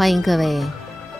欢迎各位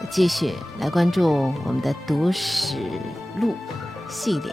继续来关注我们的读史录系列，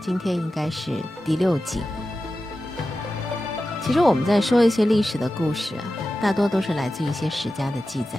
今天应该是第六集。其实我们在说一些历史的故事啊，大多都是来自于一些史家的记载。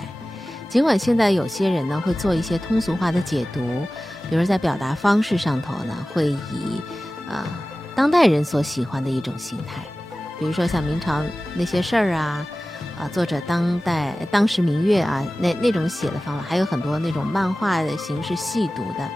尽管现在有些人呢会做一些通俗化的解读，比如在表达方式上头呢会以啊当代人所喜欢的一种形态，比如说像明朝那些事儿啊，啊作者当代当时明月啊那那种写的方法，还有很多那种漫画的形式细读的。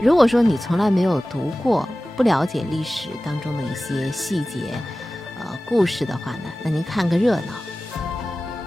如果说你从来没有读过，不了解历史当中的一些细节，呃故事的话呢，那您看个热闹。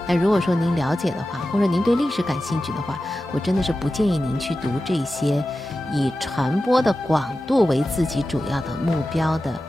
那如果说您了解的话，或者您对历史感兴趣的话，我真的是不建议您去读这些以传播的广度为自己主要的目标的，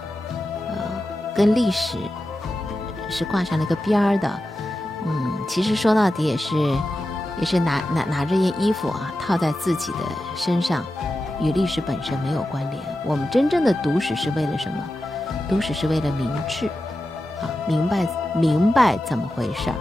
跟历史是挂上了一个边儿的。嗯，其实说到底也是，也是拿拿拿这件衣服啊套在自己的身上，与历史本身没有关联。我们真正的读史是为了什么？读史是为了明智，啊，明白明白怎么回事儿。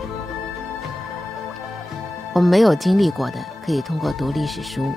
我们没有经历过的，可以通过读历史书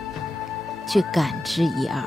去感知一二，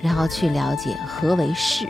然后去了解何为是。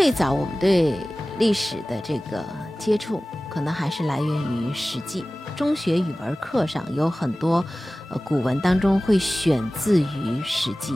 最早我们对历史的这个接触，可能还是来源于《史记》。中学语文课上有很多呃古文当中会选自于《史记》，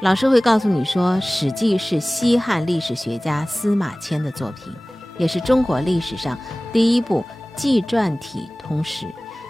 老师会告诉你说，《史记》是西汉历史学家司马迁的作品，也是中国历史上第一部。纪传体通史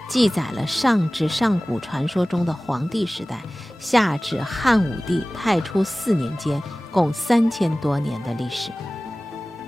记载了上至上古传说中的黄帝时代，下至汉武帝太初四年间，共三千多年的历史。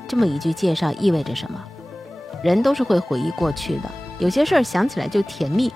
这么一句介绍意味着什么？人都是会回忆过去的，有些事儿想起来就甜蜜，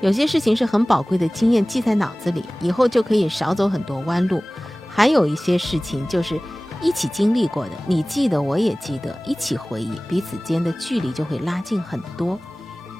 有些事情是很宝贵的经验，记在脑子里，以后就可以少走很多弯路。还有一些事情就是。一起经历过的，你记得，我也记得，一起回忆，彼此间的距离就会拉近很多。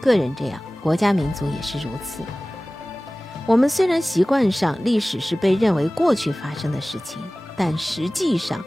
个人这样，国家民族也是如此。我们虽然习惯上历史是被认为过去发生的事情，但实际上，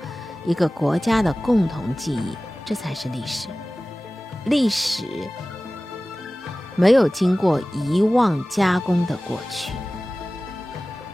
一个国家的共同记忆，这才是历史。历史没有经过遗忘加工的过去，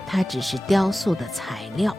它只是雕塑的材料。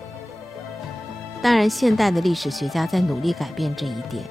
当然，现代的历史学家在努力改变这一点。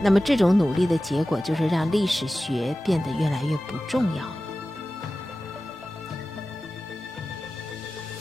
那么，这种努力的结果就是让历史学变得越来越不重要了。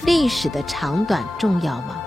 历史的长短重要吗？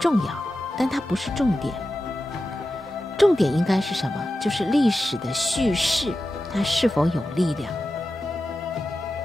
重要，但它不是重点。重点应该是什么？就是历史的叙事，它是否有力量？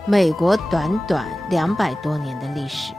美国短短两百多年的历史。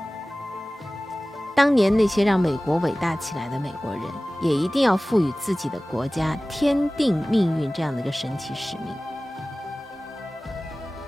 当年那些让美国伟大起来的美国人，也一定要赋予自己的国家天定命运这样的一个神奇使命。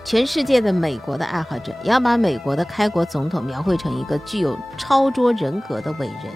全世界的美国的爱好者也要把美国的开国总统描绘成一个具有超卓人格的伟人。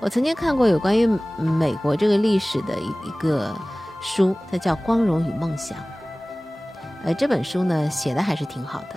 我曾经看过有关于美国这个历史的一一个书，它叫《光荣与梦想》。呃，这本书呢写的还是挺好的。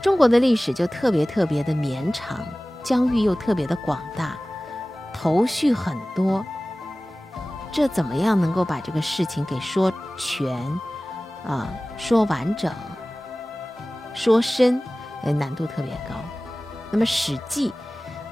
中国的历史就特别特别的绵长。疆域又特别的广大，头绪很多，这怎么样能够把这个事情给说全啊？说完整，说深，呃，难度特别高。那么《史记》，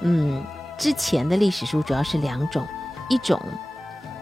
嗯，之前的历史书主要是两种，一种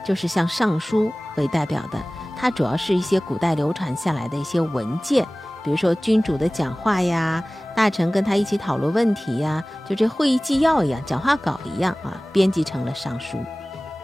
就是像《尚书》为代表的，它主要是一些古代流传下来的一些文件。比如说君主的讲话呀，大臣跟他一起讨论问题呀，就这会议纪要一样，讲话稿一样啊，编辑成了尚书，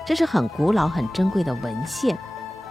这是很古老、很珍贵的文献。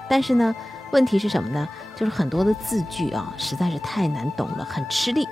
但是呢，问题是什么呢？就是很多的字句啊，实在是太难懂了，很吃力，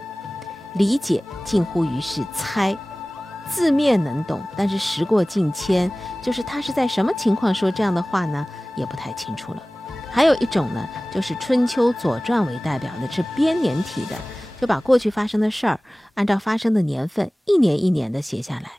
理解近乎于是猜。字面能懂，但是时过境迁，就是他是在什么情况说这样的话呢？也不太清楚了。还有一种呢，就是《春秋》《左传》为代表的，是编年体的，就把过去发生的事儿按照发生的年份一年一年的写下来。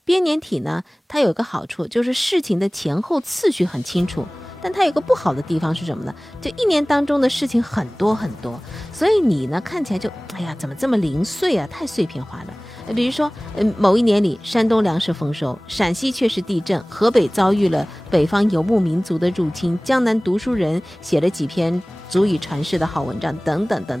编年体呢，它有个好处，就是事情的前后次序很清楚，但它有个不好的地方是什么呢？就一年当中的事情很多很多，所以你呢看起来就哎呀，怎么这么零碎啊？太碎片化了。比如说，嗯，某一年里，山东粮食丰收，陕西却是地震，河北遭遇了北方游牧民族的入侵，江南读书人写了几篇足以传世的好文章，等等等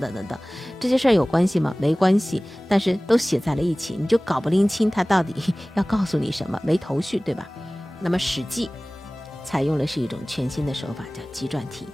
等等等，这些事儿有关系吗？没关系，但是都写在了一起，你就搞不拎清他到底 要告诉你什么，没头绪，对吧？那么《史记》采用的是一种全新的手法，叫纪传体。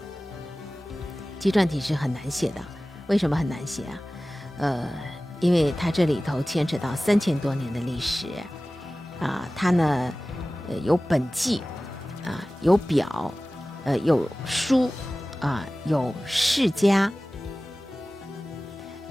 纪传体是很难写的，为什么很难写啊？呃。因为它这里头牵扯到三千多年的历史，啊，它呢，呃，有本纪，啊，有表，呃，有书，啊，有世家。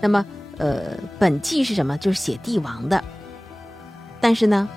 那么，呃，本纪是什么？就是写帝王的。但是呢，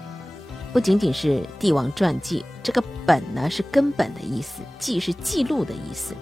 不仅仅是帝王传记，这个本呢是根本的意思，记是记录的意思。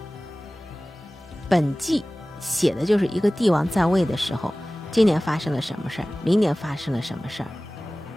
本纪写的就是一个帝王在位的时候。今年发生了什么事儿？明年发生了什么事儿？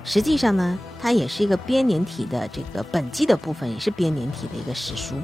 实际上呢，它也是一个编年体的这个本纪的部分，也是编年体的一个史书。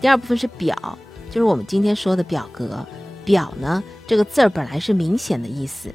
第二部分是表，就是我们今天说的表格。表呢，这个字儿本来是明显的意思，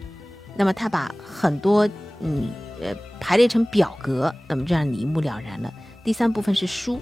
那么它把很多嗯呃排列成表格，那么这样你一目了然了。第三部分是书，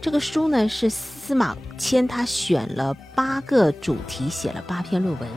这个书呢是司马迁他选了八个主题，写了八篇论文。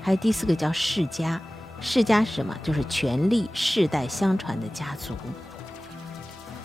还有第四个叫世家，世家是什么？就是权力世代相传的家族。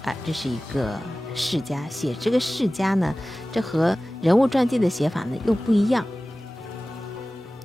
哎，这是一个世家。写这个世家呢，这和人物传记的写法呢又不一样。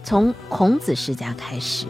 从孔子世家开始，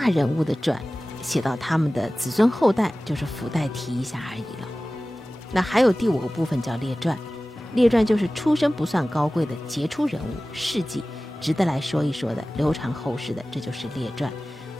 大人物的传写到他们的子孙后代，就是附带提一下而已了。那还有第五个部分叫列传，列传就是出身不算高贵的杰出人物事迹。值得来说一说的，流传后世的，这就是列传，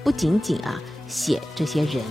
不仅仅啊写这些人。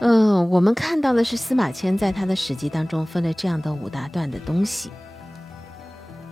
嗯，我们看到的是司马迁在他的史记当中分了这样的五大段的东西。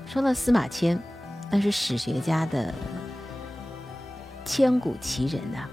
说到司马迁，那是史学家的千古奇人呐，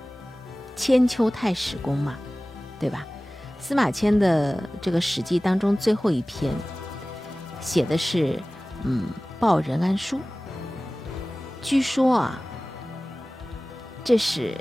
千秋太史公嘛，对吧？司马迁的这个史记当中最后一篇写的是，嗯，报任安书。据说啊，这是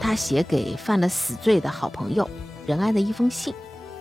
他写给犯了死罪的好朋友任安的一封信，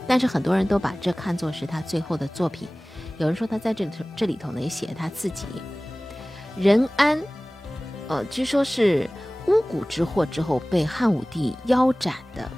但是很多人都把这看作是他最后的作品。有人说他在这里头这里头呢也写他自己。任安，呃，据说是巫蛊之祸之后被汉武帝腰斩的。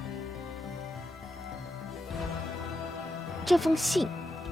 这封信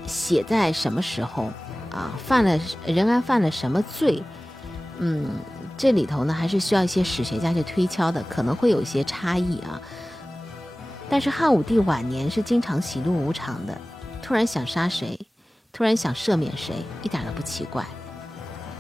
写在什么时候啊？犯了任安犯了什么罪？嗯，这里头呢还是需要一些史学家去推敲的，可能会有一些差异啊。但是汉武帝晚年是经常喜怒无常的，突然想杀谁，突然想赦免谁，一点都不奇怪。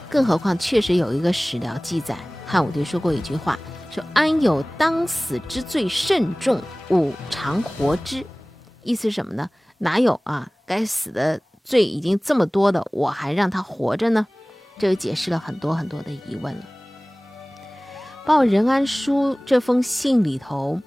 更何况确实有一个史料记载，汉武帝说过一句话，说“安有当死之罪甚重，吾常活之”，意思是什么呢？哪有啊，该死的罪已经这么多的，我还让他活着呢？这就解释了很多很多的疑问了。报任安书这封信里头，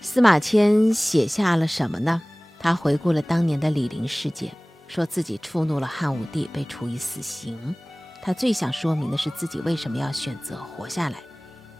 司马迁写下了什么呢？他回顾了当年的李陵事件，说自己触怒了汉武帝，被处以死刑。他最想说明的是自己为什么要选择活下来。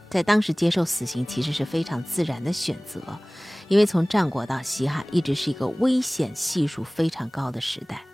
在当时接受死刑其实是非常自然的选择，因为从战国到西汉一直是一个危险系数非常高的时代。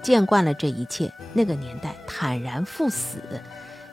见惯了这一切，那个年代坦然赴死，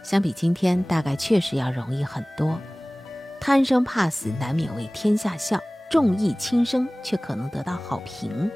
相比今天大概确实要容易很多。贪生怕死难免为天下笑，重义轻生却可能得到好评。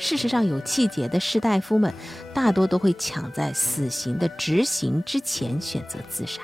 事实上，有气节的士大夫们大多都会抢在死刑的执行之前选择自杀。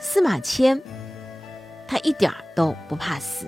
司马迁，他一点都不怕死，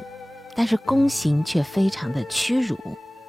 但是宫刑却非常的屈辱，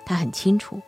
他很清楚。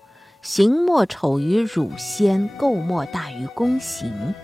行莫丑于辱先，垢莫大于宫刑。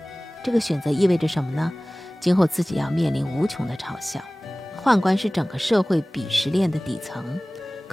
这个选择意味着什么呢？今后自己要面临无穷的嘲笑。宦官是整个社会鄙视链的底层，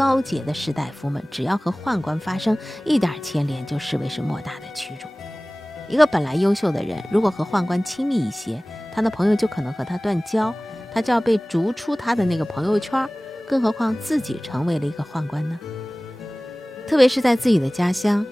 高洁的士大夫们只要和宦官发生一点牵连，就视为是莫大的屈辱。一个本来优秀的人，如果和宦官亲密一些，他的朋友就可能和他断交，他就要被逐出他的那个朋友圈，更何况自己成为了一个宦官呢？特别是在自己的家乡，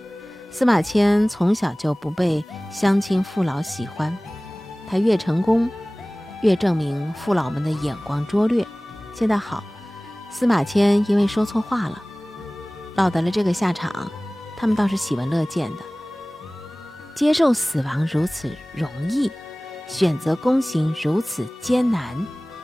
司马迁从小就不被乡亲父老喜欢，他越成功，越证明父老们的眼光拙劣。现在好，司马迁因为说错话了，落得了这个下场，他们倒是喜闻乐见的。接受死亡如此容易，选择宫刑如此艰难，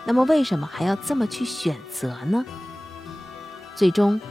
那么为什么还要这么去选择呢？最终，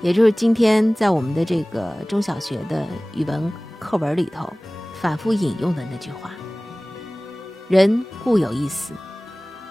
也就是今天在我们的这个中小学的语文课文里头反复引用的那句话：“人固有一死，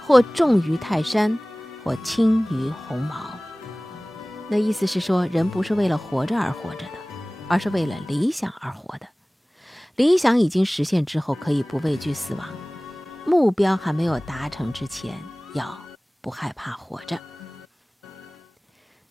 或重于泰山。”或轻于鸿毛，那意思是说，人不是为了活着而活着的，而是为了理想而活的。理想已经实现之后，可以不畏惧死亡；目标还没有达成之前，要不害怕活着。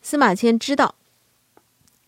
司马迁知道，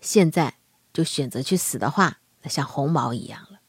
现在就选择去死的话，那像鸿毛一样了。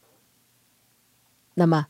那么，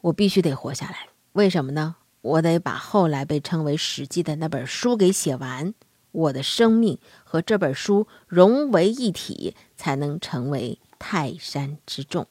我必须得活下来，为什么呢？我得把后来被称为《史记》的那本书给写完，我的生命和这本书融为一体，才能成为泰山之重。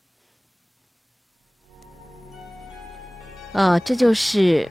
呃，这就是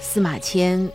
司马迁，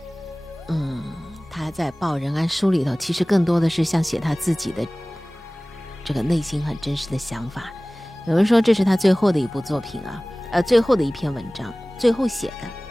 嗯，他在《报任安书》里头，其实更多的是像写他自己的这个内心很真实的想法。有人说这是他最后的一部作品啊，呃，最后的一篇文章，最后写的。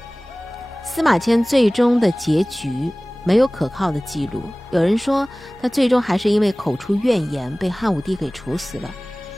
司马迁最终的结局没有可靠的记录。有人说他最终还是因为口出怨言被汉武帝给处死了，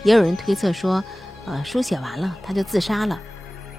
也有人推测说，呃，书写完了他就自杀了。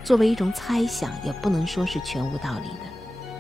作为一种猜想，也不能说是全无道理的。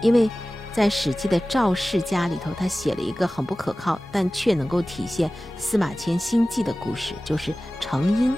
因为在《史记》的赵氏家里头，他写了一个很不可靠，但却能够体现司马迁心计的故事，就是程婴。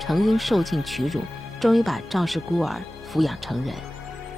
程婴受尽屈辱，终于把赵氏孤儿抚养成人。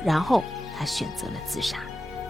然后他选择了自杀。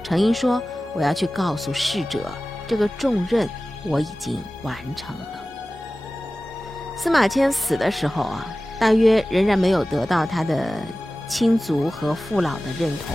程婴说：“我要去告诉逝者，这个重任我已经完成了。”司马迁死的时候啊，大约仍然没有得到他的亲族和父老的认同，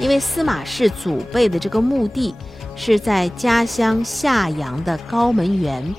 因为司马氏祖辈的这个墓地是在家乡夏阳的高门原，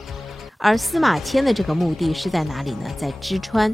而司马迁的这个墓地是在哪里呢？在淄川，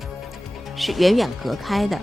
是远远隔开的。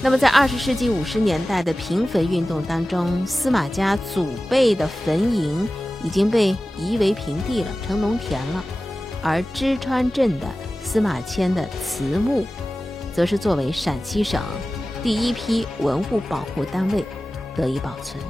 那么，在二十世纪五十年代的平坟运动当中，司马家祖辈的坟茔已经被夷为平地了，成农田了。而芝川镇的司马迁的祠墓，则是作为陕西省第一批文物保护单位得以保存。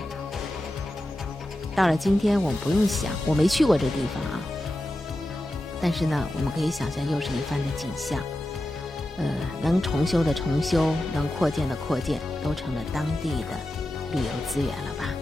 到了今天，我们不用想，我没去过这地方啊，但是呢，我们可以想象，又是一番的景象。呃，能重修的重修，能扩建的扩建，都成了当地的旅游资源了吧？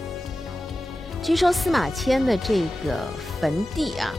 据说司马迁的这个坟地啊，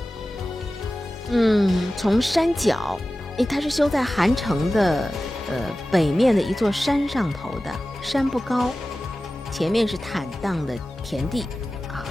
嗯，从山脚，诶，它是修在韩城的呃北面的一座山上头的，山不高，前面是坦荡的田地啊，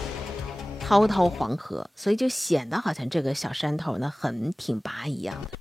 滔滔黄河，所以就显得好像这个小山头呢很挺拔一样的，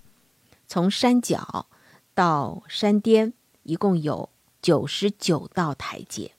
从山脚。到山巅一共有九十九道台阶，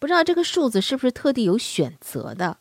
不知道这个数字是不是特地有选择的？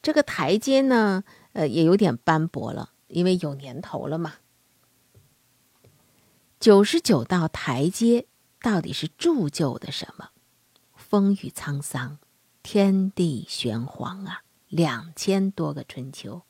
这个台阶呢，呃，也有点斑驳了，因为有年头了嘛。九十九道台阶到底是铸就的什么？风雨沧桑，天地玄黄啊，两千多个春秋。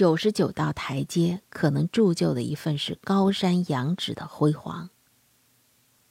九十九道台阶，可能铸就的一份是高山仰止的辉煌，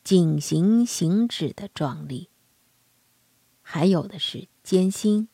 景行行止的壮丽，还有的是艰辛，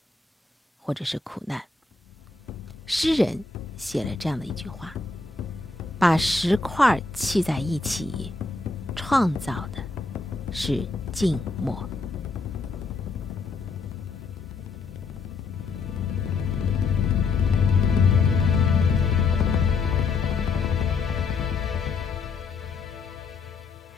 或者是苦难。诗人写了这样的一句话：把石块砌在一起，创造的是静默。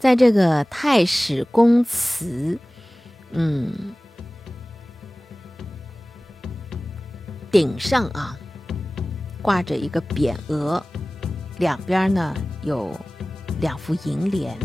在这个太史公祠，嗯，顶上啊挂着一个匾额，两边呢有两副楹联，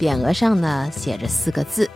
匾额上呢写着四个字，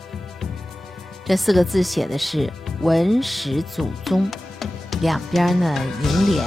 这四个字写的是文始祖宗，两边呢楹联，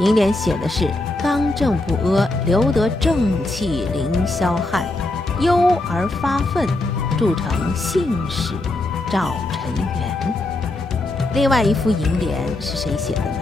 楹联写的是刚正不阿，留得正气凌霄汉，忧而发愤，铸成信使赵尘元。另外一副楹联是谁写的呢？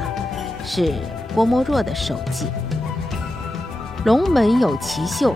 是郭沫若的手迹。龙门有奇秀。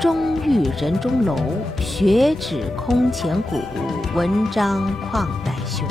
中玉人中楼，学指空前鼓，文章旷代雄。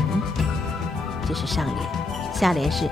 这是上联，下联是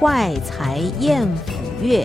怪才艳抚月，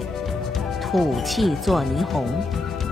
土气作霓虹，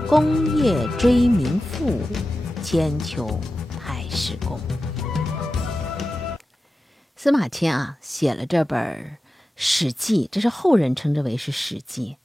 功业追名赋，千秋太史公。司马迁啊，写了这本《史记》，这是后人称之为是《史记》。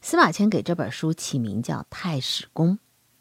司马迁给这本书起名叫《太史公》。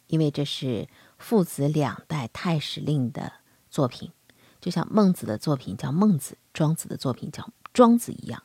因为这是父子两代太史令的作品，就像孟子的作品叫《孟子》，庄子的作品叫《庄子》一样。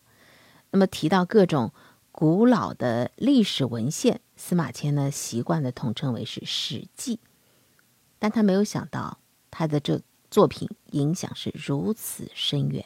那么提到各种古老的历史文献，司马迁呢习惯的统称为是《史记》，但他没有想到他的这作品影响是如此深远，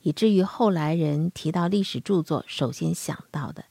以至于后来人提到历史著作，首先想到的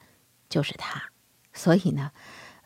就是他。所以呢。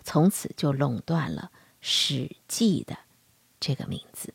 从此就垄断了《史记》的这个名字。